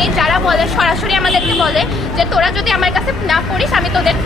নেই, যারা বলে, সরাসরি আমাদেরকে বলে যে তোরা যদি আমার কাছে না পড়িস, আমি তোদের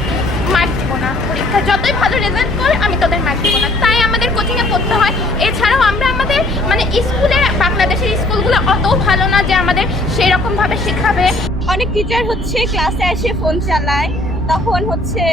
মার্ক দিব না। পরীক্ষা যতই ভালো রেজাল্ট কর, আমি তোদের মার্ক দিব না। তাই আমাদের কোচিংয়ে পড়তে হয়। এছাড়াও আমরা আমাদের মানে স্কুলে, বাংলাদেশের স্কুলগুলো অত ভালো না যে আমাদের সেই রকমভাবে শেখাবে। অনেক টিচার হচ্ছে ক্লাসে এসে ফোন চালায়, তখন হচ্ছে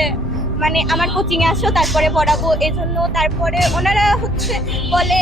মানে আমার কোচিংয়ে আসো, তারপরে পড়াবো, এজন্য তারপরে ওনারা হচ্ছে বলে,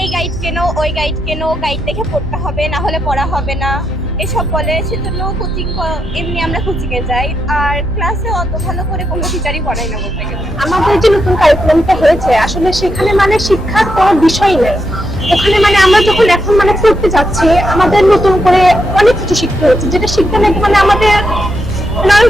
এই গাইড কেন ওই গাইড কেন গাইড দেখে পড়তে হবে, না হলে পড়া হবে না। এসব বলে, সেজন্য কোচিং এমনি আমরা কোচিংয়ে যাই। আর ক্লাসে অত ভালো করে কোনো টিচারই পড়াই না বলতে গেলে। আমাদের যে নতুন কারিকুলামটা হয়েছে, আসলে সেখানে মানে শিক্ষার কোনো বিষয় নেই। ওখানে মানে আমরা যখন এখন মানে পড়তে যাচ্ছি, আমাদের নতুন করে অনেক কিছু শিখতে হচ্ছে, যেটা শিখতে নাকি মানে আমাদের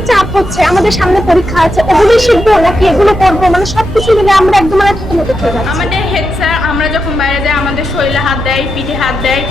চাপ হচ্ছে আমাদের সামনে পরীক্ষা আছে ওগুলোই শিখব নাকি এগুলো করব? মানে সবকিছু মিলে আমরা একদম মানে থতমত হয়ে যাচ্ছি। আমাদের হেড স্যার আমরা যখন বাইরে যাই আমাদের শরীরে হাত দেয় পিঠে হাত দেয়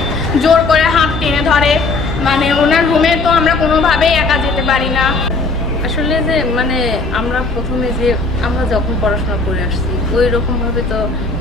জোর করে হাত টেনে ধরে। মানে ওনার রুমে তো আমরা কোনোভাবেই একা যেতে পারি না। আসলে যে মানে আমরা প্রথমে যে আমরা যখন পড়াশোনা করে আসছি ওই রকমভাবে তো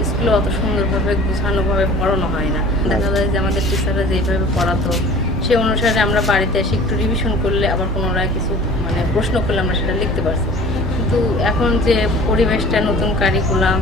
স্কুলে অত সুন্দরভাবে গোছানোভাবে পড়ানো হয় না। দেখা যায় যে আমাদের টিচাররা যেভাবে পড়াতো সে অনুসারে আমরা বাড়িতে এসে একটু রিভিশন করলে আবার পুনরায় কিছু মানে প্রশ্ন করলে আমরা সেটা লিখতে পারছি। কিন্তু এখন যে পরিবেশটা, নতুন কারিকুলাম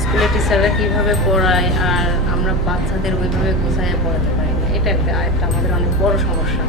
স্কুলে টিচাররা কীভাবে পড়ায় আর আমরা বাচ্চাদের ওইভাবে গোছায় পড়াতে পারি না, এটা একটা একটা আমাদের অনেক বড় সমস্যা।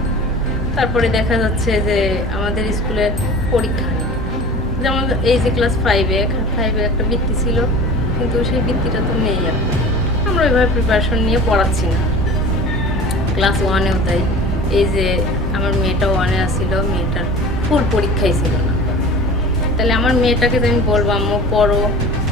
তারপরে দেখা যাচ্ছে যে আমাদের স্কুলে পরীক্ষা নেই। যেমন এই যে ক্লাস ফাইভে ফাইভে একটা বৃত্তি ছিল, কিন্তু সেই বৃত্তিটা তো নেই এখন। আমরা ওইভাবে প্রিপারেশন নিয়ে পড়াচ্ছি না। ক্লাস ওয়ানেও তাই। এই যে আমার মেয়েটা ওয়ানে আসছিল মেয়েটার ফুল পরীক্ষাই ছিল না। তাহলে আমার মেয়েটাকে তো আমি বলব, আম্মু, পড়ো,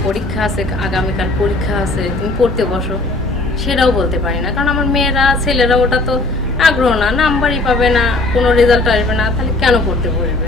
পরীক্ষা আছে, আগামীকাল পরীক্ষা আছে, তুমি পড়তে বসো। সেটাও বলতে পারি না। কারণ আমার মেয়েরা, ছেলেরা ওটা তো আগ্রহ না, নাম্বারই পাবে না, কোনো রেজাল্ট আসবে না, তাহলে কেন পড়তে বসবে?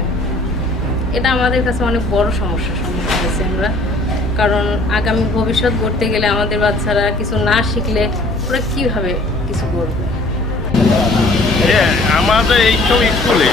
এটা আমাদের কাছে অনেক বড় সমস্যার সম্মুখীন হয়েছি আমরা। কারণ আগামী ভবিষ্যৎ গড়তে গেলে আমাদের বাচ্চারা কিছু না শিখলে ওরা কীভাবে কিছু করবে? হ্যাঁ আমাদের এইসব স্কুলে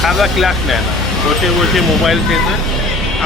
সাদা ক্লাস নেয় না। বসে বসে মোবাইল খেতে।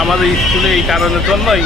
আমাদের স্কুলে এই কারণের জন্যই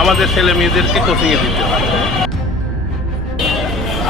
আমাদের ছেলে মেয়েদেরকে কোচিংয়ে দিতে হয়।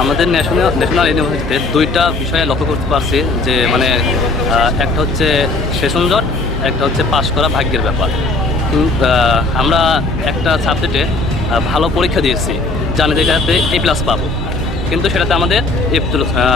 আমাদের ন্যাশনাল ন্যাশনাল ইউনিভার্সিটিতে দুইটা বিষয়ে লক্ষ্য করতে পারছি যে মানে একটা হচ্ছে সেশন জট, একটা হচ্ছে পাশ করা ভাগ্যের ব্যাপার। আমরা একটা সাবজেক্টে ভালো পরীক্ষা দিয়েছি। জানি যে এটাতে এ প্লাস পাবো। কিন্তু সেটাতে আমাদের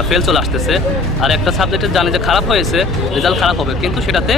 ফেল চলে আসতেছে। আর একটা সাবজেক্টে জানি যে খারাপ হয়েছে রেজাল্ট খারাপ হবে কিন্তু সেটাতে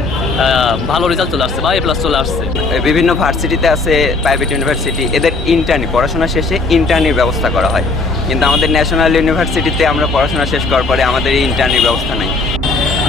ভালো রেজাল্ট চলে আসছে বা এ প্লাস চলে আসছে। বিভিন্ন ভার্সিটিতে আছে প্রাইভেট ইউনিভার্সিটি এদের ইন্টার্নি পড়াশোনা শেষে ইন্টার্নির ব্যবস্থা করা হয়। কিন্তু আমাদের ন্যাশনাল ইউনিভার্সিটিতে আমরা পড়াশোনা শেষ করার পরে আমাদের এই ইন্টার্নির ব্যবস্থা নেই।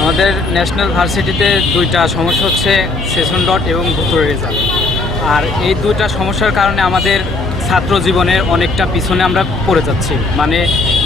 আমাদের ন্যাশনাল ভার্সিটিতে দুইটা সমস্যা হচ্ছে সেশন ডট এবং ভুতুরে রেজাল্ট আর এই দুইটা সমস্যার কারণে আমাদের ছাত্র জীবনের অনেকটা পিছনে আমরা পড়ে যাচ্ছি। মানে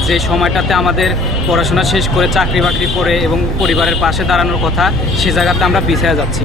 যে সময়টাতে আমাদের পড়াশোনা শেষ করে চাকরি বাকরি করে এবং পরিবারের পাশে দাঁড়ানোর কথা, সে জায়গাতে আমরা পিছিয়ে যাচ্ছি।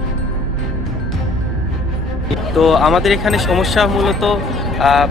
তো আমাদের এখানে সমস্যা মূলত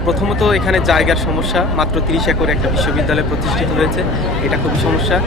প্রথমত এখানে জায়গার সমস্যা, মাত্র তিরিশ একর একটা বিশ্ববিদ্যালয় প্রতিষ্ঠিত হয়েছে, এটা খুবই সমস্যা।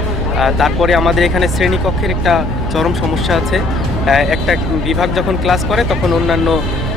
তারপরে আমাদের এখানে শ্রেণীকক্ষের একটা চরম সমস্যা আছে। একটা বিভাগ যখন ক্লাস করে, তখন অন্যান্য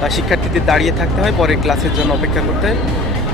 শিক্ষার্থীদের দাঁড়িয়ে থাকতে হয় পরে ক্লাসের জন্য অপেক্ষা করতে হয়।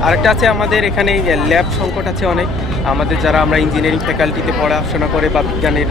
আরেকটা আছে আমাদের এখানে ল্যাব সংকট আছে অনেক। আমাদের যারা আমরা ইঞ্জিনিয়ারিং ফ্যাকাল্টিতে পড়াশোনা করে বা বিজ্ঞানের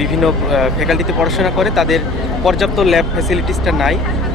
বিভিন্ন ফ্যাকাল্টিতে পড়াশোনা করে, তাদের পর্যাপ্ত ল্যাব ফ্যাসিলিটিসটা নাই।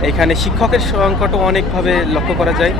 এখানে শিক্ষকের সংকটও অনেকভাবে লক্ষ্য করা যায়।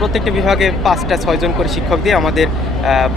প্রত্যেকটা বিভাগে পাঁচটা, ছয়জন করে শিক্ষক দিয়ে আমাদের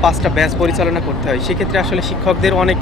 পাঁচটা ব্যাচ পরিচালনা করতে হয়। সেক্ষেত্রে আসলে শিক্ষকদের অনেক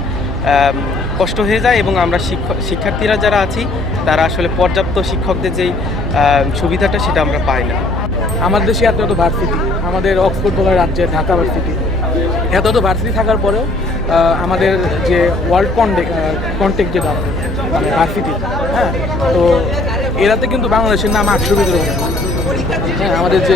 কষ্ট হয়ে যায় এবং আমরা শিক্ষার্থীরা যারা আছি, তারা আসলে পর্যাপ্ত শিক্ষকদের যেই সুবিধাটা সেটা আমরা পাই না। আমাদের দেশে এত এত ভার্সিটি আমাদের অক্সফোর্ড বলে রাজ্যে ঢাকা ভার্সিটি এত এত ভার্সিটি থাকার পরেও আমাদের যে ওয়ার্ল্ড কন্টেক কন্টেক্ট যেটা মানে ভার্সিটি হ্যাঁ তো এরাতে কিন্তু বাংলাদেশের নাম আটশো ভিতরে। হ্যাঁ আমাদের যে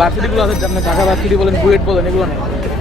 ভার্সিটিগুলো আছে ঢাকা ভার্সিটি বলেন, বুয়েট বলেন, এগুলো নেই।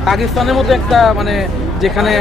পাকিস্তানের মতো একটা মানে যেখানে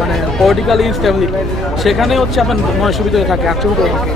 মানে পলিটিক্যালি ইনস্টেবলিক সেখানে হচ্ছে আপনার নয়শো ভিতরে থাকে আটশো ভিতরে থাকে।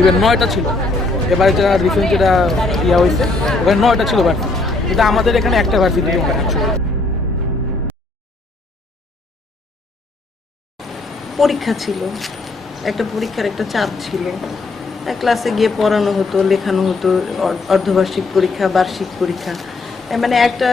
ইভেন নয়টা ছিল। এবারে যারা রিসেন্ট যেটা ইয়া হয়েছে, ওখানে নয়টা ছিল ভার্সিটি কিন্তু আমাদের এখানে একটা ভার্সিটি পরীক্ষা ছিল। একটা পরীক্ষার একটা চাপ ছিল। এক ক্লাসে গিয়ে পড়ানো হতো, লেখানো হতো অর্ধবার্ষিক পরীক্ষা, বার্ষিক পরীক্ষা। মানে একটা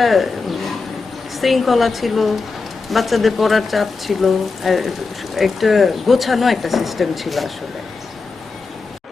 শৃঙ্খলা ছিল, বাচ্চাদের পড়ার চাপ ছিল। একটা গোছানো একটা সিস্টেম ছিল আসলে।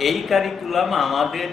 এই কারিকুলাম আমাদের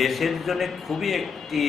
দেশের জন্য খুবই একটি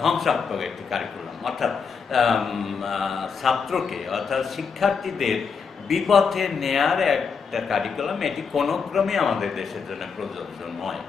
ধ্বংসাত্মক একটি কারিকুলাম অর্থাৎ ছাত্রকে, অর্থাৎ শিক্ষার্থীদের বিপথে নেয়ার একটা কারিকুলাম এটি কোনো ক্রমে আমাদের দেশের জন্য প্রযোজ্য নয়।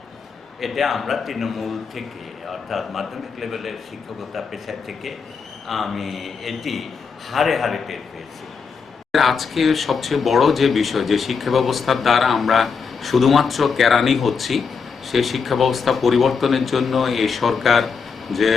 এটা আমরা তৃণমূল থেকে, অর্থাৎ মাধ্যমিক লেভেলের শিক্ষকতা পেশা থেকে আমি এটি হারে হারে টের পেয়েছি। আজকে সবচেয়ে বড় যে বিষয়, যে শিক্ষা ব্যবস্থার দ্বারা আমরা শুধুমাত্র কেরানি হচ্ছি, সেই শিক্ষা ব্যবস্থা পরিবর্তনের জন্য এই সরকার যে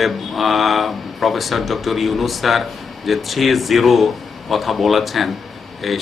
প্রফেসর ডক্টর ইউনুস স্যার যে থ্রি জিরো কথা বলেছেন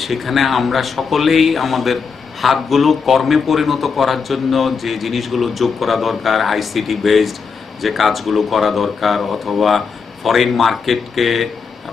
সেখানে আমরা সকলেই আমাদের হাতগুলো কর্মে পরিণত করার জন্য যে জিনিসগুলো যোগ করা দরকার, আইসিটি বেসড যে কাজগুলো করা দরকার, অথবা ফরেন মার্কেটকে,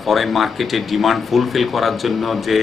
ফরেন মার্কেটের ডিমান্ড ফুলফিল করার জন্য যে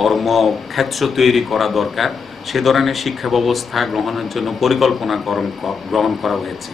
কর্মক্ষেত্র তৈরি করা দরকার সে ধরনের শিক্ষা ব্যবস্থা গ্রহণের জন্য পরিকল্পনা গ্রহণ করা হয়েছে।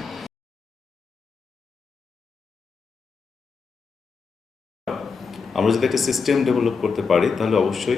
আমরা যদি একটা সিস্টেম ডেভেলপ করতে পারি, তাহলে অবশ্যই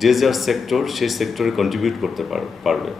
যে যার সেক্টর সেই সেক্টরে কন্ট্রিবিউট করতে পার- পারবে।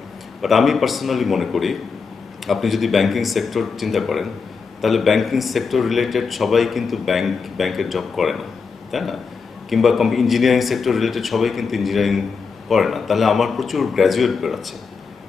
বাট আমি পার্সোনালি মনে করি, আপনি যদি ব্যাংকিং সেক্টর চিন্তা করেন, তাহলে ব্যাংকিং সেক্টর রিলেটেড সবাই কিন্তু ব্যাংক ব্যাংকের জব করে না। তাই না? কিংবা ইঞ্জিনিয়ারিং সেক্টর রিলেটেড সবাই কিন্তু ইঞ্জিনিয়ারিং করে না। তাহলে আমার প্রচুর গ্র্যাজুয়েট বেরোচ্ছে।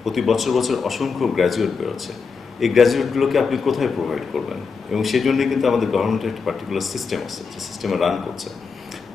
প্রতি বছর বছর অসংখ্য গ্র্যাজুয়েট বেরোচ্ছে। এই গ্র্যাজুয়েটগুলোকে আপনি কোথায় প্রোভাইড করবেন? এবং সেই জন্যই কিন্তু আমাদের গভর্নমেন্টের একটা পার্টিকুলার সিস্টেম আছে, যে সিস্টেমে রান করছে।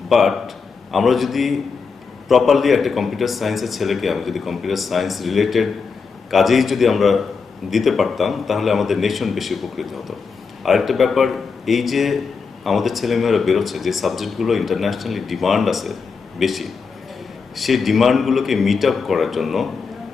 বাট আমরা যদি প্রপারলি একটা কম্পিউটার সায়েন্সের ছেলেকে, আমি যদি কম্পিউটার সায়েন্স রিলেটেড কাজেই যদি আমরা দিতে পারতাম, তাহলে আমাদের নেশন বেশি উপকৃত হতো। আরেকটা ব্যাপার, এই যে আমাদের ছেলেমেয়েরা বেরোচ্ছে, যে সাবজেক্টগুলো ইন্টারন্যাশনালি ডিমান্ড আছে বেশি সেই ডিমান্ডগুলোকে মিট আপ করার জন্য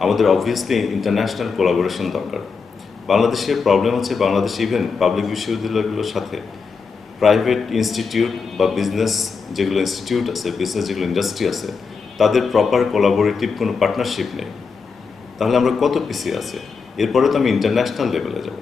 আমাদের অবভিয়াসলি ইন্টারন্যাশনাল কোলাবোরেশন দরকার। বাংলাদেশের প্রবলেম হচ্ছে বাংলাদেশ ইভেন পাবলিক বিশ্ববিদ্যালয়গুলোর সাথে প্রাইভেট ইনস্টিটিউট বা বিজনেস যেগুলো ইনস্টিটিউট আছে বিজনেস যেগুলো ইন্ডাস্ট্রি আছে, তাদের প্রপার কোলাবোরেটিভ কোনো পার্টনারশিপ নেই। তাহলে আমরা কত পিছিয়ে আছে? এরপরে তো আমি ইন্টারন্যাশনাল লেভেলে যাব।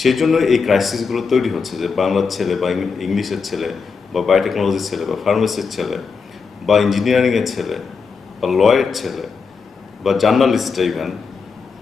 সেই জন্য এই ক্রাইসিসগুলো তৈরি হচ্ছে যে বাংলার ছেলে বা ইংলিশের ছেলে বা বায়োটেকনোলজির ছেলে বা ফার্মেসির ছেলে বা ইঞ্জিনিয়ারিংয়ের ছেলে বা লয়ের ছেলে বা জার্নালিস্ট ইভেন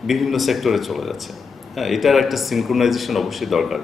বিভিন্ন সেক্টরে চলে যাচ্ছে। হ্যাঁ এটার একটা সিনক্রোনাইজেশন অবশ্যই দরকার।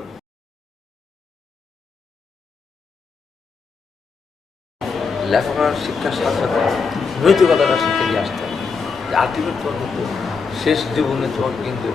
লেখাপড়ার শিক্ষার সাথে সাথে নৈতিকতাটা শিক্ষা দিয়ে আসতে হবে। আলটিমেট তোমার কিন্তু শেষ জীবনে তোমাকে কিন্তু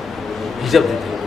হিসাব দিতে হবে।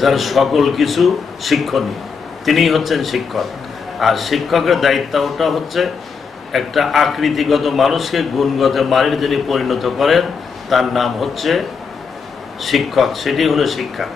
যার সকল কিছু শিক্ষণীয় তিনিই হচ্ছেন শিক্ষক। আর শিক্ষকের দায়িত্বটা হচ্ছে একটা আকৃতিগত মানুষকে গুণগত মানের যিনি পরিণত করেন, তার নাম হচ্ছে শিক্ষক। সেটি হলো শিক্ষা।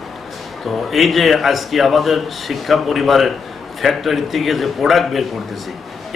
তো এই যে আজকে আমাদের শিক্ষা পরিবারের ফ্যাক্টরি থেকে যে প্রোডাক্ট বের করতেছি,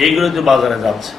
এইগুলো তো বাজারে যাচ্ছে।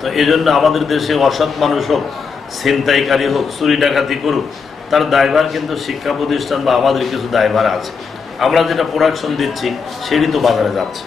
তো এই জন্য আমাদের দেশে অসৎ মানুষ হোক, ছিনতাইকারী হোক, চুরি ডাকাতি করুক, তার দায়ভার কিন্তু শিক্ষা প্রতিষ্ঠান বা আমাদের কিছু দায়ভার আছে। আমরা যেটা প্রোডাকশন দিচ্ছি, সেটি তো বাজারে যাচ্ছে।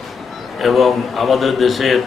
এবং আমাদের দেশের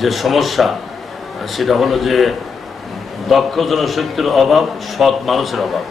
যে সমস্যা, সেটা হলো যে দক্ষ জনশক্তির অভাব, সৎ মানুষের অভাব।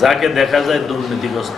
যাকে দেখা যায় দুর্নীতিগ্রস্ত।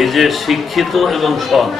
এই যে শিক্ষিত এবং সৎ,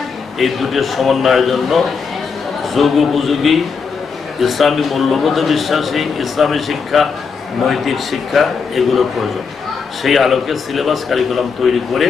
এই দুটির সমন্বয়ের জন্য যোগ উপযোগী ইসলামী মূল্যবোধ বিশ্বাসী, ইসলামী শিক্ষা, নৈতিক শিক্ষা এগুলোর প্রয়োজন। সেই আলোকে সিলেবাস কারিকুলাম তৈরি করে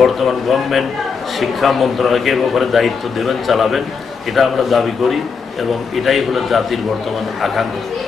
বর্তমান গভর্নমেন্ট শিক্ষা মন্ত্রণালয়কে এ ব্যাপারে দায়িত্ব দেবেন, চালাবেন, এটা আমরা দাবি করি। এবং এটাই হলো জাতির বর্তমান আকাঙ্ক্ষা।